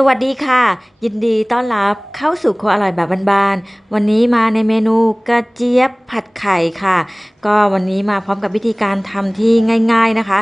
สวัสดีค่ะ ยินดีต้อนรับเข้าสู่ครัวอร่อยแบบบ้านๆวันนี้มาในเมนูกระเจี๊ยบผัดไข่ค่ะ ก็วันนี้มาพร้อมกับวิธีการทำที่ง่าย ๆนะคะ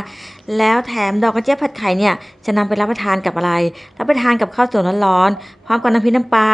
แล้วแถมดอกกระเจี๊ยบผัดไข่เนี่ยจะนำไปรับประทานกับอะไร รับประทานกับข้าวสวยร้อนๆพร้อมกับน้ำพริกน้ำปลา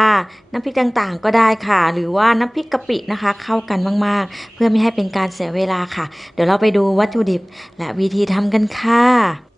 น้ำพริกต่างๆ ก็ได้ค่ะ หรือว่าน้ำพริกกะปินะคะ เข้ากันมากๆ เพื่อไม่ให้เป็นการเสียเวลาค่ะ เดี๋ยวเราไปดูวัตถุดิบ และวิธีทำกันค่ะ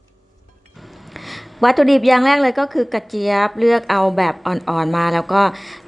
วัตถุดิบอย่างแรกเลยก็คือกระเจี๊ยบเลือกเอาแบบอ่อนๆมาแล้วก็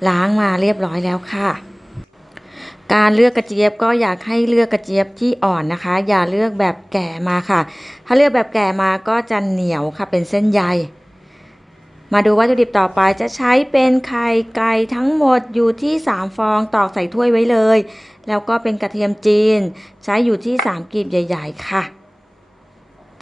ล้างมาเรียบร้อยแล้วค่ะ การเลือกกระเจี๊ยบก็อยากให้เลือกกระเจี๊ยบที่อ่อนนะคะ อย่าเลือกแบบแก่มาค่ะ ถ้าเลือกแบบแก่มาก็จะเหนียวค่ะเป็นเส้นใยมาดูวัตถุดิบต่อไปจะใช้เป็นไข่ไก่ทั้งหมดอยู่ที่ 3 ฟองตอกใส่ถ้วยไว้เลย แล้วก็เป็นกระเทียมจีน ใช้อยู่ที่ 3กลีบใหญ่ ๆ ค่ะ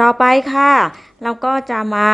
ต่อไปค่ะ เราก็จะมา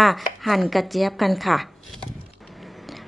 หั่นกระเจี๊ยบกันค่ะ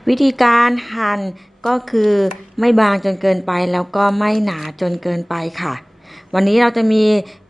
วิธีการหั่นก็คือไม่บางจนเกินไปแล้วก็ไม่หนาจนเกินไปค่ะ วันนี้เราจะมี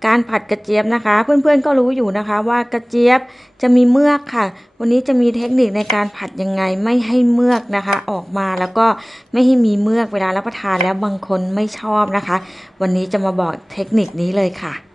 การผัดกระเจี๊ยบนะคะ เพื่อนๆก็รู้อยู่นะคะ ว่ากระเจี๊ยบจะมีเมือกค่ะ วันนี้จะมีเทคนิคในการผัดยังไงไม่ให้เมือกนะคะ ออกมาแล้วก็ไม่ให้มีเมือกเวลารับประทานแล้วบางคนไม่ชอบนะคะ วันนี้จะมาบอกเทคนิคนี้เลยค่ะ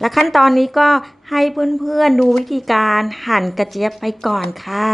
และขั้นตอนนี้ก็ให้เพื่อนๆดูวิธีการหั่นกระเจี๊ยบไปก่อนค่ะ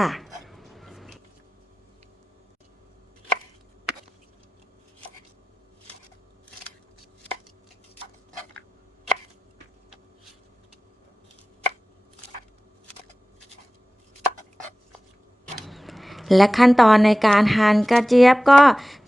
และขั้นตอนในการหั่นกระเจี๊ยบก็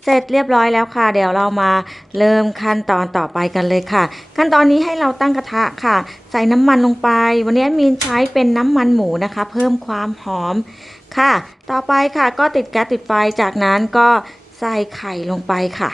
เสร็จเรียบร้อยแล้วค่ะ เดี๋ยวเรามาเริ่มขั้นตอนต่อไปกันเลยค่ะ ขั้นตอนนี้ให้เราตั้งกระทะค่ะ ใส่น้ำมันลงไป วันนี้มีนใช้เป็นน้ำมันหมูนะคะ เพิ่มความหอมค่ะ ต่อไปค่ะก็ติดแก๊สติดไฟจากนั้นก็ใส่ไข่ลงไปค่ะ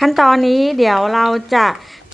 ขั้นตอนนี้เดี๋ยวเราจะ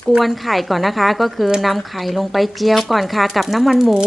กวนไข่ก่อนนะคะ ก็คือนำไข่ลงไปเจียวก่อนค่ะ กับน้ำมันหมู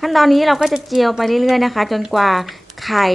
ขั้นตอนนี้เราก็จะเจียวไปเรื่อยๆนะคะ จนกว่าไข่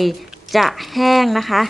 จะแห้งนะคะ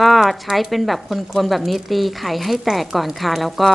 ก็ใช้เป็นแบบคนๆแบบนี้ตีไข่ให้แตกก่อนค่ะ แล้วก็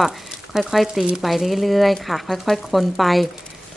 ค่อยๆตีไปเรื่อยๆค่ะ ค่อยๆคนไป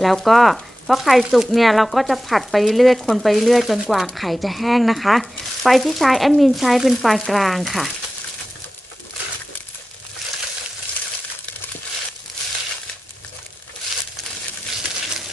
แล้วก็พอไข่สุกเนี่ยเราก็จะผัดไปเรื่อยๆคนไปเรื่อยๆจนกว่าไข่จะแห้งนะคะ ไฟที่ใช้แอดมินใช้เป็นไฟกลางค่ะ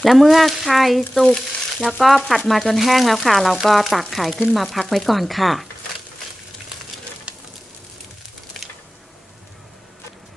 และเมื่อไข่สุก แล้วก็ผัดมาจนแห้งแล้วค่ะ เราก็ตักไข่ขึ้นมาพักไว้ก่อนค่ะ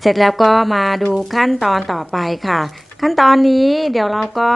เสร็จแล้วก็มาดูขั้นตอนต่อไปค่ะ ขั้นตอนนี้เดี๋ยวเราก็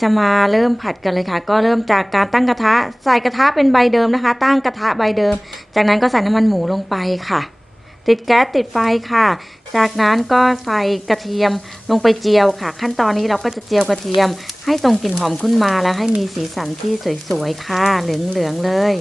จะมาเริ่มผัดกันเลยค่ะ ก็เริ่มจากการตั้งกระทะ ใส่กระทะเป็นใบเดิมนะคะ ตั้งกระทะใบเดิม จากนั้นก็ใส่น้ำมันหมูลงไปค่ะ ติดแก๊สติดไฟค่ะ จากนั้นก็ใส่กระเทียมลงไปเจียวค่ะ ขั้นตอนนี้เราก็จะเจียวกระเทียม ให้ทรงกลิ่นหอมขึ้นมาแล้วให้มีสีสันที่สวยๆค่ะ เหลืองๆเลย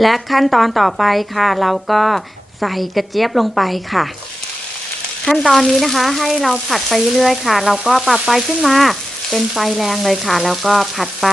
และขั้นตอนต่อไปค่ะ เราก็ใส่กระเจี๊ยบลงไปค่ะ ขั้นตอนนี้นะคะให้เราผัดไปเรื่อยๆค่ะ เราก็ปรับไฟขึ้นมาเป็นไฟแรงเลยค่ะ แล้วก็ผัดไป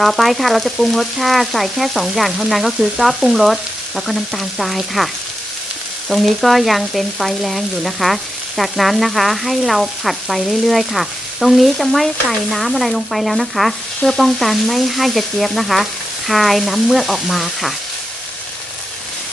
ต่อไปค่ะเราจะปรุงรสชาติใส่แค่ 2 อย่างเท่านั้นก็คือซอสปรุงรสแล้วก็น้ำตาลทรายค่ะ ตรงนี้ก็ยังเป็นไฟแรงอยู่นะคะ จากนั้นนะคะให้เราผัดไปเรื่อยๆ ค่ะ ตรงนี้จะไม่ใส่น้ำอะไรลงไปแล้วนะคะ เพื่อป้องกันไม่ให้กระเจี๊ยบนะคะ คายน้ำเมือกออกมาค่ะ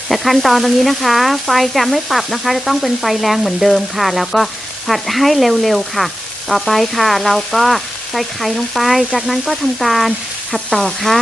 แต่ขั้นตอนตรงนี้นะคะ ไฟจะไม่ปรับนะคะ จะต้องเป็นไฟแรงเหมือนเดิมค่ะ แล้วก็ผัดให้เร็วๆค่ะ ต่อไปค่ะ เราก็ใส่ไข่ลงไป จากนั้นก็ทำการ ผัดต่อค่ะ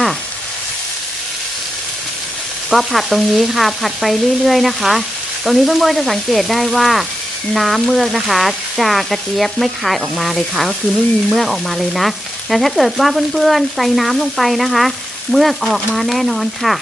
ก็ผัดตรงนี้ค่ะ ผัดไปเรื่อยๆนะคะ ตรงนี้เพื่อนๆจะสังเกตได้ว่าน้ำเมือกนะคะ จากกระเจี๊ยบไม่คายออกมาเลยค่ะ ก็คือไม่มีเมือกออกมาเลยนะแต่ถ้าเกิดว่าเพื่อนๆใส่น้ำลงไปนะคะ เมือกออกมาแน่นอนค่ะ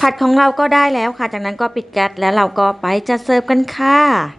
ผัดของเราก็ได้แล้วค่ะ จากนั้นก็ปิดแก๊สแล้วเราก็ไปจะเสิร์ฟกันค่ะ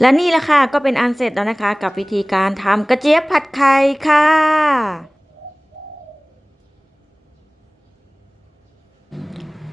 และนี่แหละค่ะก็เป็นอันเสร็จแล้วนะคะ กับวิธีการทำกระเจี๊ยบผัดไข่ค่ะ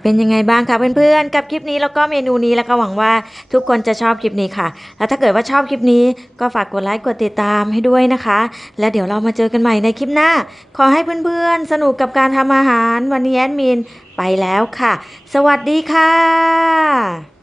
เป็นยังไงบ้างคะเพื่อนๆ กับคลิปนี้แล้วก็เมนูนี้แล้วก็หวังว่าทุกคนจะชอบคลิปนี้ค่ะ แล้วถ้าเกิดว่าชอบคลิปนี้ก็ฝากกดไลค์กดติดตามให้ด้วยนะคะ แล้วเดี๋ยวเรามาเจอกันใหม่ในคลิปหน้า ขอให้เพื่อนๆ สนุกกับการทำอาหารวันนี้แอดมินไปแล้วค่ะ สวัสดีค่ะ